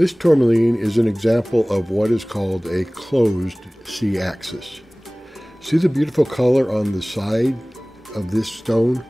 This tourmaline is an example of what is called a closed C-axis. See the beautiful color on the side of this stone?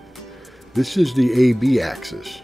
This is the AB axis,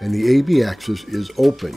and the AB axis is open.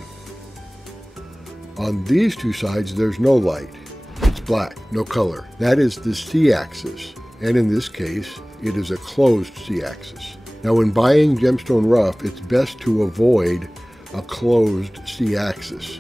On these two sides, there's no light. It's black, no color. That is the C-axis, and in this case, it is a closed C-axis. Now when buying gemstone rough, it's best to avoid a closed C-axis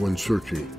when searching.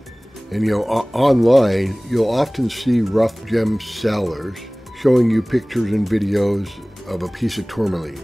And you know, online, you'll often see rough gem sellers showing you pictures and videos of a piece of tourmaline.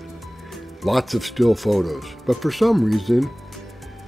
Lots of still photos. But for some reason,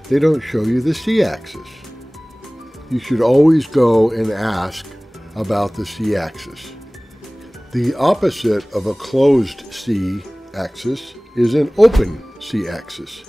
they don't show you the C-axis. You should always go and ask about the C-axis. The opposite of a closed C-axis is an open C-axis.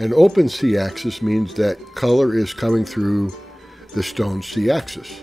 An open C-axis means that color is coming through the stone C-axis.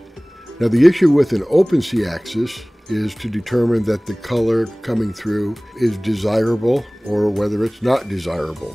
Now the issue with an open C-axis is to determine that the color coming through is desirable or whether it's not desirable.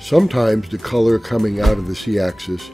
Sometimes the color coming out of the C-axis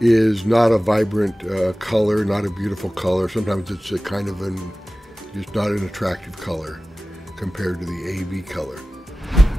is not a vibrant uh, color, not a beautiful color. Sometimes it's a kind of an, just not an attractive color compared to the AB color.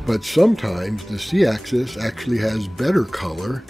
But sometimes the C-axis actually has better color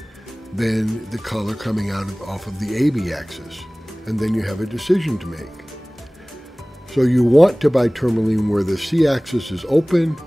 than the color coming out of, off of the AB axis. And then you have a decision to make. So you want to buy tourmaline where the C-axis is open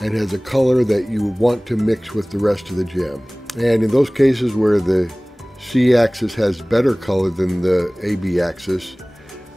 and has a color that you want to mix with the rest of the gem. And in those cases where the C-axis has better color than the AB axis,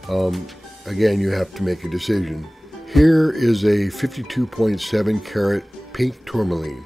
um, again, you have to make a decision. Here is a 52.7 carat pink tourmaline,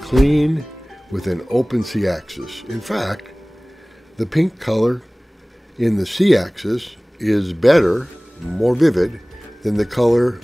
clean with an open C-axis. In fact, the pink color in the C-axis is better, more vivid, than the color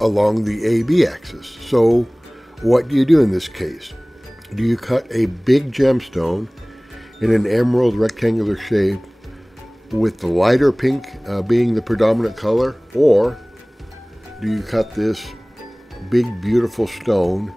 along the AB axis. So what do you do in this case? Do you cut a big gemstone in an emerald rectangular shape with the lighter pink uh, being the predominant color or do you cut this big beautiful stone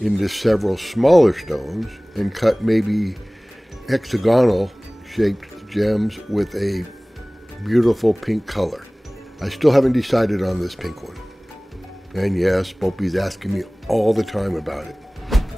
into several smaller stones and cut maybe hexagonal shaped gems with a beautiful pink color. I still haven't decided on this pink one. And yes, Bopie's asking me all the time about it.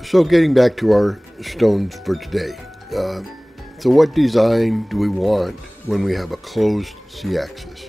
So getting back to our stones for today. Uh, so what design do we want when we have a closed C-axis?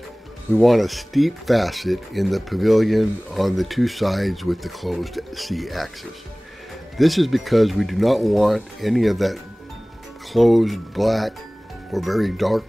We want a steep facet in the pavilion on the two sides with the closed C-axis. This is because we do not want any of that closed black or very dark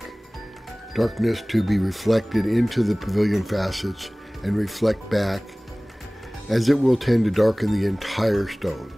darkness to be reflected into the pavilion facets and reflect back as it will tend to darken the entire stone.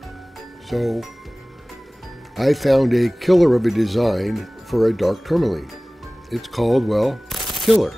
So I found a killer of a design for a dark tourmaline. It's called, well, Killer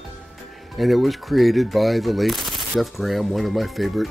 and it was created by the late Jeff Graham, one of my favorite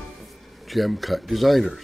gem cut designers.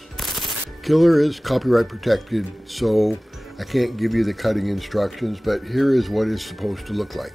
Killer is copyright protected, so I can't give you the cutting instructions, but here is what it's supposed to look like.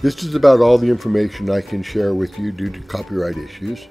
This is about all the information I can share with you due to copyright issues.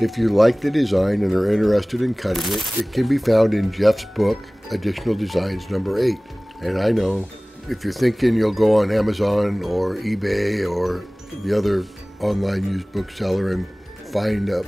If you like the design and are interested in cutting it, it can be found in Jeff's book, Additional Designs number 8. And I know if you're thinking you'll go on Amazon or eBay or the other online used bookseller and find a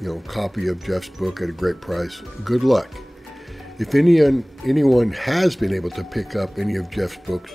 you know copy of Jeff's book at a great price, good luck. If anyone anyone has been able to pick up any of Jeff's books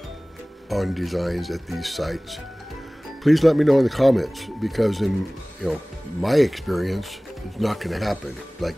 on designs at these sites, please let me know in the comments because in you know my experience, it's not going to happen. Like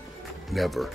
never.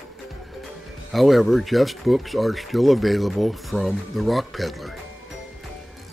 However, Jeff's books are still available from The Rock Peddler,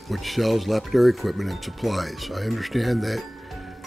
which sells lapidary equipment and supplies. I understand that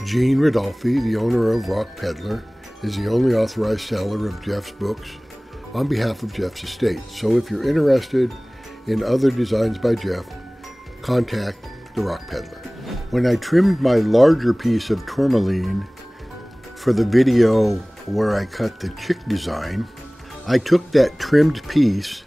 Gene Ridolfi, the owner of Rock Peddler, is the only authorized seller of Jeff's books on behalf of Jeff's estate. So if you're interested in other designs by Jeff, contact The Rock Peddler. When I trimmed my larger piece of tourmaline for the video where I cut the chick design, I took that trimmed piece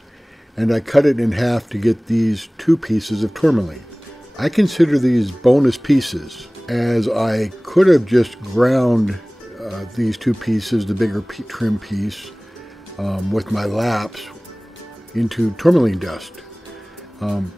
and I cut it in half to get these two pieces of tourmaline. I consider these bonus pieces as I could have just ground uh, these two pieces, the bigger trim piece, um, with my laps into tourmaline dust. Um,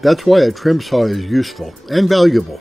that's why a trim saw is useful and valuable.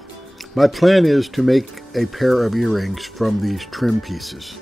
My plan is to make a pair of earrings from these trim pieces.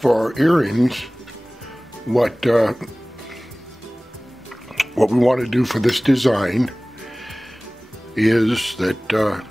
For our earrings, what uh, what we want to do for this design is that uh,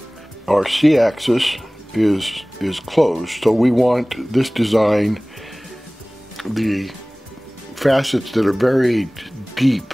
our C-axis is is closed. So we want this design, the facets that are very deep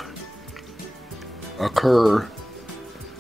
occur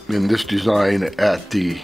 in this design at the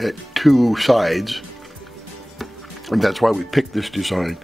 at two sides and that's why we picked this design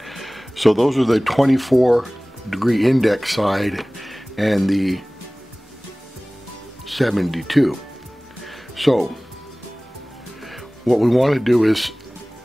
so those are the 24 degree index side and the 72 so what we want to do is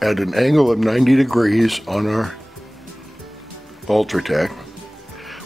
at an angle of 90 degrees on our Ultra Tec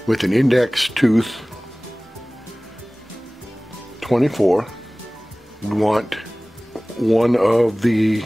with an index tooth 24 we want one of the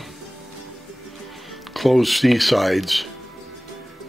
closed C sides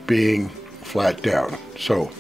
being flat down so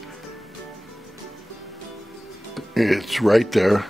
it's right there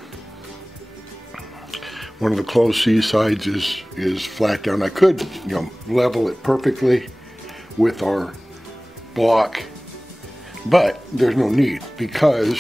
one of the closed C sides is, is flat down. I could, you know, level it perfectly with our block, but there's no need because,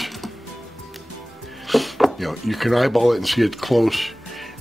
you know, you can eyeball it and see it's close.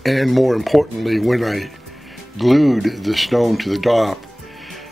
And more importantly, when I glued the stone to the dop,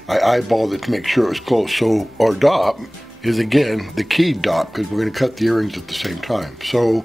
I eyeballed it to make sure it was close. So our dop is again the keyed dop because we're going to cut the earrings at the same time. So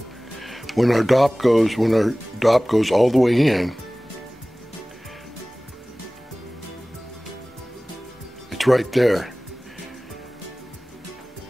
when our dot goes, when our dop goes all the way in, it's right there.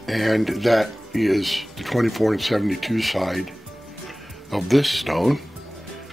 And that is the 24 and 72 side of this stone.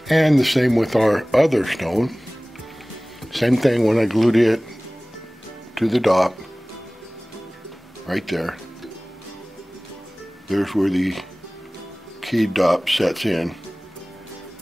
And the same with our other stone. Same thing when I glued it to the dop, right there. There's where the key dop sets in,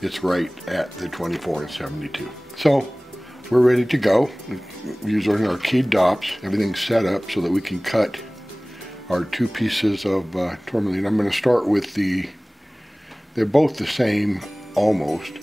it's right at the 24 and 72. So we're ready to go. Using our keyed dops, everything's set up so that we can cut our two pieces of uh, tourmaline. I'm going to start with the, they're both the same almost.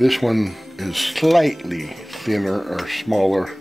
This one is slightly thinner or smaller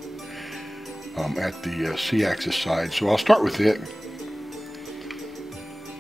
um, at the uh, C-axis side. So I'll start with it.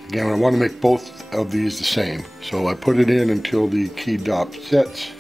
Again, I want to make both of these the same. So I put it in until the key dop sets.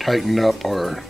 Tighten up our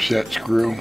set screw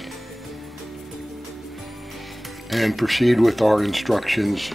and proceed with our instructions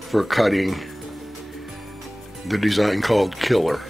for cutting the design called Killer.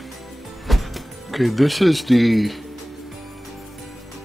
Okay, this is the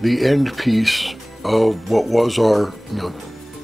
the end piece of what was our you know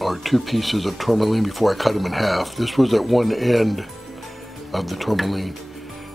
are two pieces of tourmaline before I cut them in half. This was at one end of the tourmaline.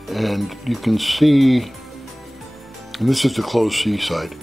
And you can see and this is the closed C side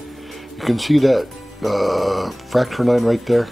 you can see that uh, fracture line right there?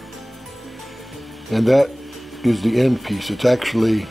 And that is the end piece. It's actually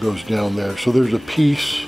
goes down there. So there's a piece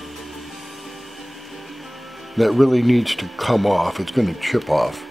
that really needs to come off. It's going to chip off.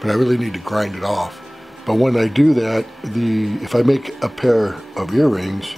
But I really need to grind it off. But when I do that, the if I make a pair of earrings,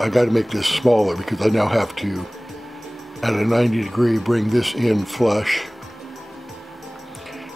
I got to make this smaller because I now have to, at a 90 degree, bring this in flush.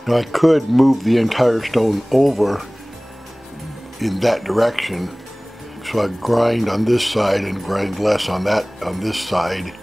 Now I could move the entire stone over in that direction so I grind on this side and grind less on that on this side.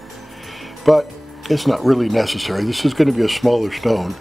But it's not really necessary this is going to be a smaller stone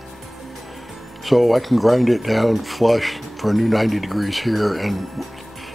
so I can grind it down flush for a new 90 degrees here and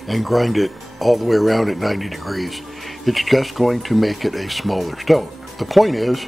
and grind it all the way around at 90 degrees. It's just going to make it a smaller stone. The point is,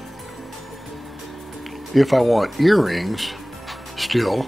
if I want earrings still,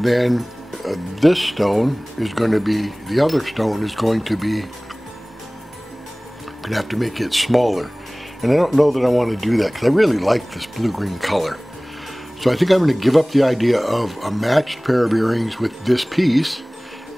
then uh, this stone is going to be, the other stone is going to be, going to have to make it smaller. And I don't know that I want to do that because I really like this blue-green color. So I think I'm going to give up the idea of a matched pair of earrings with this piece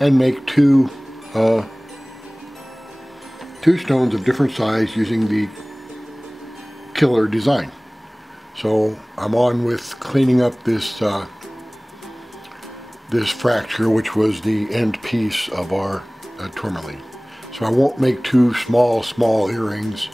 and make two uh, two stones of different size using the killer design. So I'm on with cleaning up this uh, this fracture, which was the end piece of our uh, tourmaline. So I won't make two small, small earrings.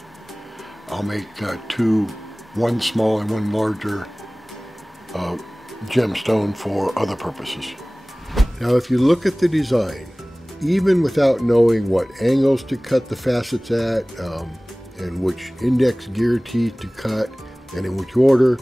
I'll make uh, two, one small and one larger uh, gemstone for other purposes. Now if you look at the design, even without knowing what angles to cut the facets at, um, and which index gear teeth to cut, and in which order,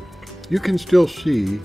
you can still see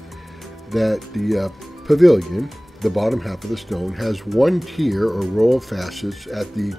that the uh, pavilion, the bottom half of the stone, has one tier or row of facets at the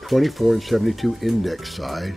24 and 72 index side,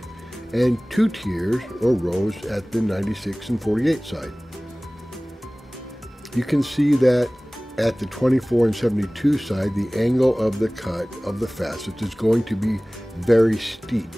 and two tiers or rows at the 96 and 48 side. You can see that at the 24 and 72 side, the angle of the cut of the facets is going to be very steep.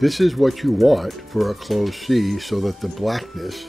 This is what you want for a closed C so that the blackness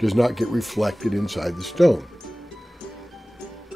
does not get reflected inside the stone.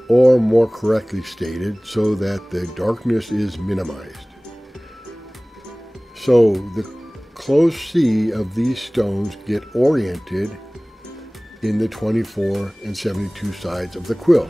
Or more correctly stated, so that the darkness is minimized. So the closed C of these stones get oriented in the 24 and 72 sides of the quilt.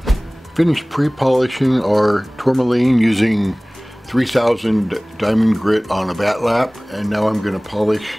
Finished pre-polishing our tourmaline using 3000 diamond grit on a BATT lap and now I'm going to polish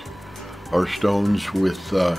our stones with uh,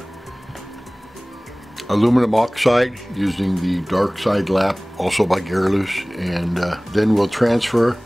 aluminum oxide using the dark side lap also by Gearloose and uh, then we'll transfer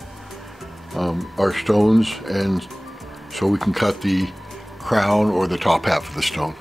um, our stones and so we can cut the crown or the top half of the stone.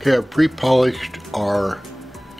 Okay, I've pre-polished our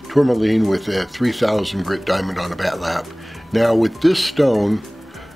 tourmaline with a 3000 grit diamond on a BATT lap. Now with this stone,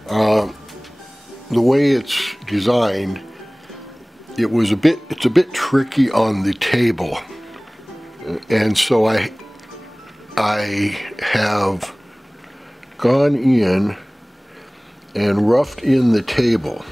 uh, the way it's designed, it was a bit, it's a bit tricky on the table. And so I, I have gone in and roughed in the table.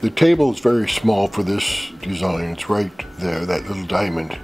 The table is very small for this design. It's right there, that little diamond.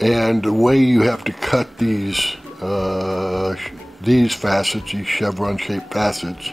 And the way you have to cut these uh, these facets, these chevron shaped facets,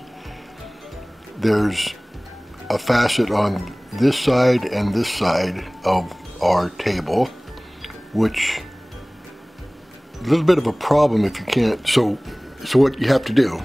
there's a facet on this side and this side of our table, which a little bit of a problem if you can't. So, so what you have to do,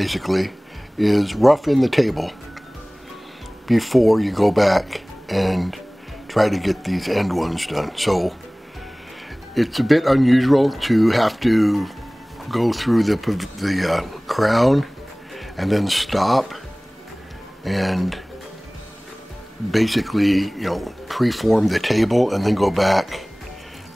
basically, is rough in the table before you go back and try to get these end ones done. So it's a bit unusual to have to go through the, the uh, crown and then stop and basically, you know, preform the table and then go back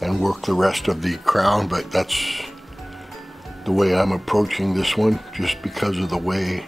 and work the rest of the crown, but that's the way I'm approaching this one, just because of the way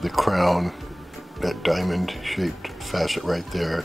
the crown that diamond shaped facet right there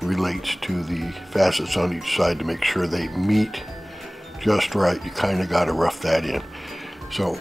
relates to the facets on each side to make sure they meet just right. You kind of got to rough that in. So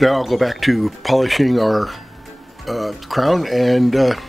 now I'll go back to polishing our uh, crown and uh,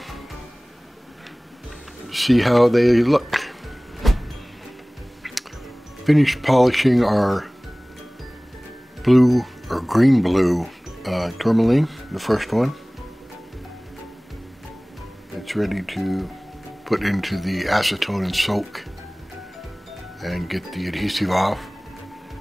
see how they look. Finished polishing our blue or green blue uh, tourmaline, the first one. It's ready to put into the acetone and soak and get the adhesive off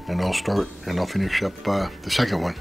and I'll start and I'll finish up uh, the second one.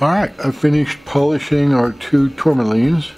Alright, I've finished polishing our two tourmalines.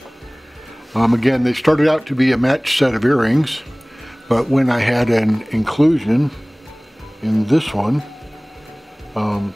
Um, again, they started out to be a matched set of earrings, but when I had an inclusion in this one, um,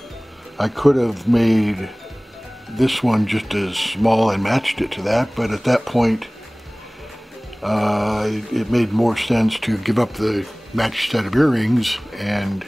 I could have made this one just as small and matched it to that, but at that point uh, it made more sense to give up the matched set of earrings and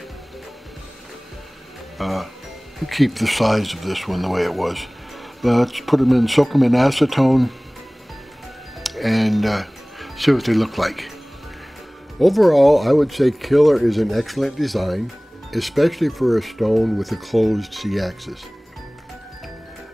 uh, keep the size of this one the way it was. let's put them in, soak them in acetone and uh, see what they look like. Overall, I would say Killer is an excellent design, especially for a stone with a closed C-axis.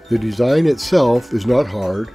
The design itself is not hard,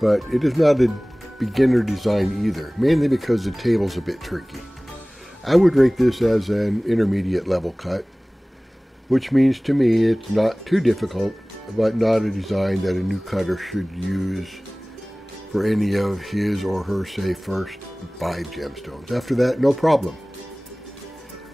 but it is not a beginner design either, mainly because the table's a bit tricky. I would rate this as an intermediate level cut, which means to me it's not too difficult, but not a design that a new cutter should use for any of his or her, say, first five gemstones. After that, no problem.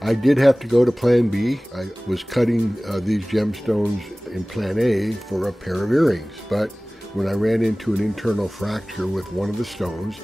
I did have to go to plan B. I was cutting uh, these gemstones in plan A for a pair of earrings, but when I ran into an internal fracture with one of the stones,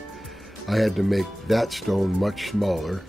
I had to make that stone much smaller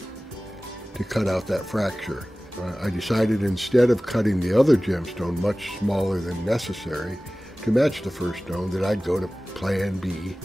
to cut out that fracture. Uh, I decided instead of cutting the other gemstone much smaller than necessary to match the first stone that I'd go to plan B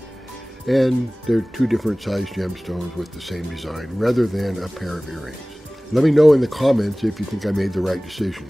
and they're two different sized gemstones with the same design rather than a pair of earrings. Let me know in the comments if you think I made the right decision.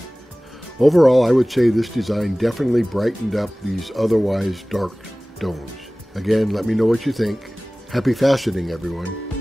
Overall, I would say this design definitely brightened up these otherwise dark stones. Again, let me know what you think. Happy faceting, everyone.